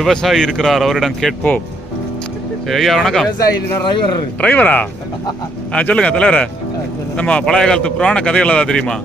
விவசாயி இருக்கிறார் அவரிடம் கேட்போம் ஐயா வணக்கம். டிரைவர் சொல்லுங்க தலைவரே. நம்ம பழைய காலத்து புராண கதைகள் ஏதாவது தெரியுமா?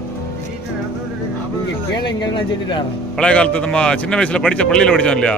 பழைய காலத்து நம்ம சின்ன வயசுல படிச்ச பள்ளியில் படிச்சோம் இல்லையா?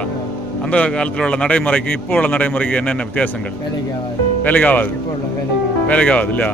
அந்த காலத்தில் உள்ள நடைமுறைக்கு இப்போ உள்ள நடைமுறைக்கு என்னென்ன வித்தியாசங்கள்? வேலைக்கு ஆகாது வேலைக்கு ஆகாது இப்போ உள்ள வேலைக்கு ஆகாது. வேலைக்கு ஆகாது இல்லையா?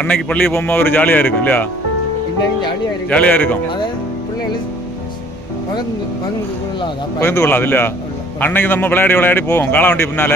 அன்னைக்கு பள்ளிக்கு போகும்போது ஒரு ஜாலியாக இருக்கும் இல்லையா? ஜாலியா இருக்கு ஜாலியா இருக்கும். பகிர்ந்து கொள்ளாது இல்லையா? அன்னைக்கு நம்ம விளையாடி விளையாடி போவோம். காலாவண்டி பின்னால.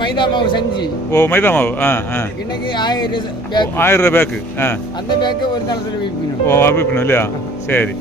மைதா மாவு செஞ்சு. ஓ மைதா மாவு. ஆ ஆ. இன்னைக்கு ஆயிரம் பேக் ஆயிரம் ரூபாய் பேக்கு ஆ. அந்த பேக்கை ஒரு தளத்தில் வைக்கணும் ஓ அபிப்பினும் இல்லையா? சரி.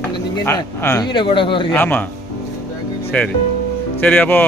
ஆமாம் சரி. சரி அப்போ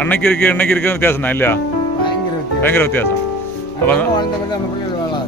அன்னைக்கு இருக்கு இன்னைக்கு இருக்கு வித்தியாசம் தான் இல்லையா? பயங்கர வித்தியாசம். அப்போ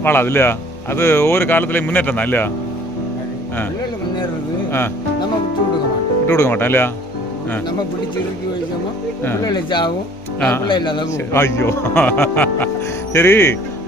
வாழாது. இல்லையா? அது ஒவ்வொரு காலத்துலேயும் முன்னேற்றம் தான் இல்லையா? ஆ. விட்டு கொடுக்க மாட்டோம் இல்லையா. நம்ம பிடிச்சி இறுக்கி வைக்கமோ பிள்ளைகளை சாவும். பிள்ளை இல்லாத. ஐயோ. சரி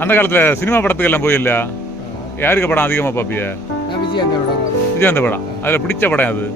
அந்த காலத்தில் சினிமா படத்துக்கு எல்லாம் போய் இல்லையா யாருக்கு படம் அதிகமாக பார்ப்பிய. விஜயகாந்த் படம் அதில் பிடிச்ச படம் அது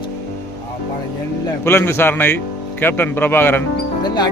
புலன் விசாரணை கேப்டன் பிரபாகரன். நல்லா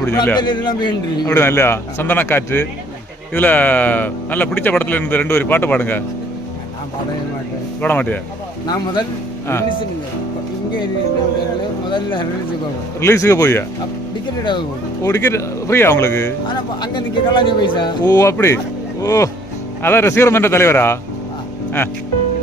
பிடிக்கும் அப்படிதான் இல்லையா? சந்தன காற்று இதில் நல்ல பிடிச்ச படத்தில் இருந்து ரெண்டு ஒரு பாட்டு பாடுங்க. பாட மாட்டியா? நான் முதல் ரிலீஸுக்கு போய்? ஓ டிக்கெட் ஃப்ரீயா உங்களுக்கு? ஓ அப்படி? ஓ அதான் ரசிகர் மன்ற தலைவரா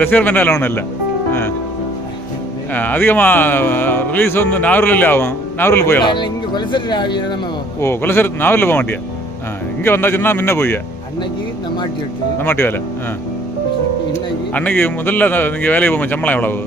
ரசிகர் மன்றம் ஒன்றும் இல்லை. அதிகமாக ரிலீஸ் வந்து நாகூரில் ஆகும். நாகூரில் போயிடலாம். ஓ கொலசர் நாகூரில் போக மாட்டியா? இங்கே வந்தாச்சுன்னா முன்ன போய். நம்மாட்டி வேலை. அன்னைக்கு முதல்ல நீங்கள் வேலைக்கு போகும் சம்பளம் எவ்வளவு?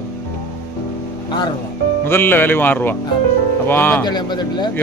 முதல்ல போகும் ஆறு ரூபா. அப்போ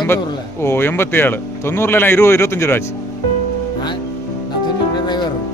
எண்பத் தொண்ணூறுல. ஓ எண்பத்தி ஏழு தொண்ணூறுலாம் இருபது இருபத்தஞ்சு ரூபா ஆச்சு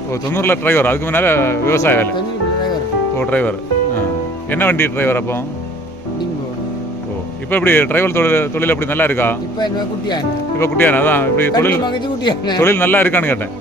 ஓ தொண்ணூறில் டிரைவர் அதுக்கு முன்னால் விவசாய வேலை. ஓ டிரைவர் என்ன வண்டி டிரைவர் அப்போ? ஓ இப்போ எப்படி டிரைவர் தொழில் தொழில் எப்படி நல்லா இருக்கா? இப்ப குட்டியானே. அதான். இப்படி தொழில் தொழில் நல்லா இருக்கான்னு கேட்டேன்.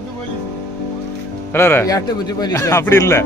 அப்படி இல்லை.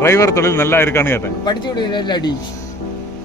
டிரைவர் தொழில் நல்லா இருக்கான்னு கேட்டேன்.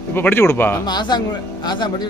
இப்போ படிச்சு கொடுப்பா? நம்ம ஆசாங் ஆசாம் படிச்சு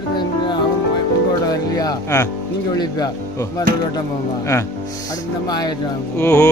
உங்களோட இல்லையா? நீங்க ஒழிப்பா மறுபடியும் வட்டம் போமா அடுத்து நம்ம ஆயிரம் ஓஹோ.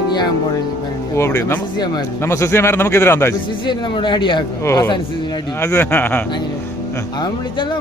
நீ ஏன் போடுறது ஓ, அப்படி. நம்ம நம்ம- சிசியா மாதிரி. நம்ம சிசிய மாதிரி நமக்கு எதிராக இப்ப வந்தாச்சு சிசியன் நம்மளோட அடி ஆகும். ஆசான் சிசியன் அடி. அது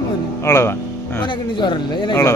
போதும். அவ்வளோதான் உனக்கு இன்னும் சொல்றல எனக்கு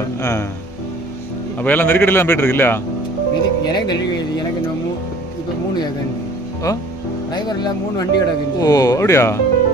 அப்போ எல்லாம் நெருக்கடியில் தான் போயிட்டு இருக்கு இல்லையா? எனக்கு இது. எனக்கு இப்போ மூணு ஓ. டிரைவர்ல மூணு வண்டி கிடக்குது. ஓ அப்படியா?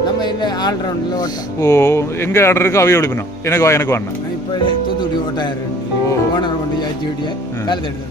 நம்ம இல்லை ஆல்ரவுண்டில் ஓட்டம். ஓ எங்க ஆர்டர் இருக்கோ அவைய ஒழிக்கணும் எனக்கு வா எனக்கு நான் இப்போ தூத்துக்குடி ஓட்டாயிரு ஓனர் கொண்டு ஆச்சு விடிய காலத்தை எடுத்து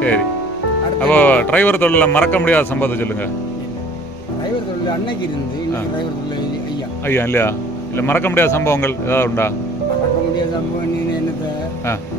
சரி. அப்போ டிரைவர் தொழிலில் மறக்க முடியாத சம்பவத்தை சொல்லுங்க. டிரைவர் தொழில் அன்னைக்கு இருந்து டிரைவர் தொழில் ஐயா. ஐயா இல்லையா? இல்லை மறக்க முடியாத சம்பவங்கள் ஏதாவது உண்டா? முடியாத சம்பவம் நீ என்னத்த.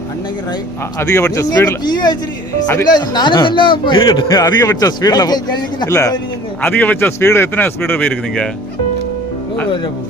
அன்னைக்கு ரை அ- அதிகபட்ச ஸ்பீடில். இருக்கட்டும் அதிகபட்ச ஸ்பீடில் இல்ல. அதிகபட்ச ஸ்பீடு எத்தனை ஸ்பீடு போயிருக்குதுங்க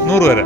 நூறு வரை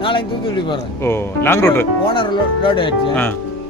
நாளைக்கு தூத்துக்குடி போறேன். ஓ லாங் ரூட்டு ஓனர் லோட் ஆயிடுச்சு.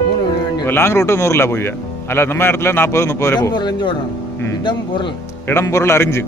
மூணு லாங் ரூட்டு நூறில் போய் அல்ல நம்ம இடத்துல நாற்பது முப்பது வரை போகும். பொருள் இருந்து ஓடணும். இடம் பொருள். இடம் பொருள் அறிஞ்சு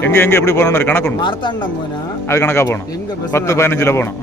எங்க எங்க எப்படி போகணும்னு கணக்கு உண்டு. மார்த்தாண்டம் போனா அது கணக்கா போகணும். பத்து பதினஞ்சுல போகணும்.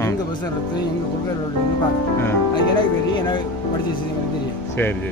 அது எனக்கு தெரியும் எனக்கு விஷயம் தெரியும் சரி சரி.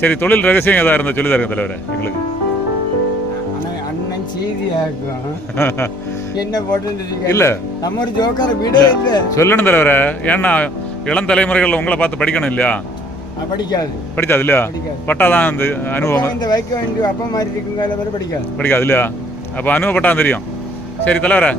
சரி தொழில் ரகசியம் ஏதாவது இருந்தால் சொல்லி தருங்க தலைவரே எங்களுக்கு. அண்ணன் செய்தியாக்கும் என்ன போட்டு இல்ல. நம்ம ஒரு ஜோக்கார வீடே இல்ல. சொல்லணும் தலைவரே. ஏன்னா இளம் தலைமுறைகள் உங்களை பார்த்து படிக்கணும் இல்லையா? படிக்காது. படிக்காது இல்லையா? பட்டாதான் அந்த அனுபவம். இந்த வைக்க வேண்டிய அப்பா மாதிரி இருக்குங்க அதில் பேர் படிக்காது. படிக்காது இல்லையா? அப்போ அனுபவப்பட்டா தெரியும். சரி தலைவரே.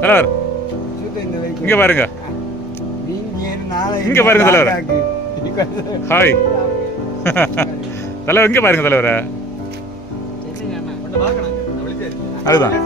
தலைவர். இங்க பாருங்க. இங்க பாருங்க தலைவரே. ஹாய் தலைவர் இங்க பாருங்க தலைவரே. அதுதான்.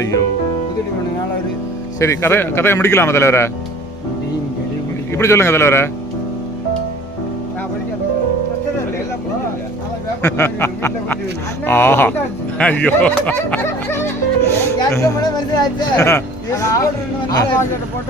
ஐயோ. சரி கதை கதையை முடிக்கலாமா தலைவரே? இப்படி சொல்லுங்க தலைவரே. ஆஹா. ஐயோ.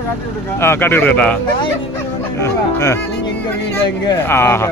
காட்டி விடுங்க. ஆ காட்டி விடுங்கட்டா நான் இனிமே ஒண்ணு இல்லைவா? நீங்க எங்க வீடு எங்க? ஆஹா.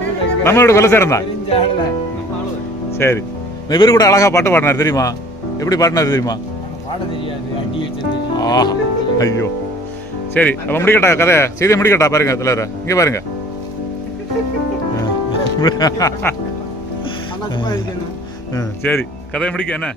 வீடு எங்க? நம்ம வீடு கொலை சேர்ந்தா. சரி. இவரு கூட அழகா பாட்டு பாடினார் தெரியுமா? எப்படி பாடினார் தெரியுமா? ஆஹா. ஐயோ. சரி அப்போ முடிக்கட்டா கதை? செய்தி முடிக்கட்டா பாருங்க தலைவர் இங்கே பாருங்க. சரி. கதையை முடிக்க என்ன?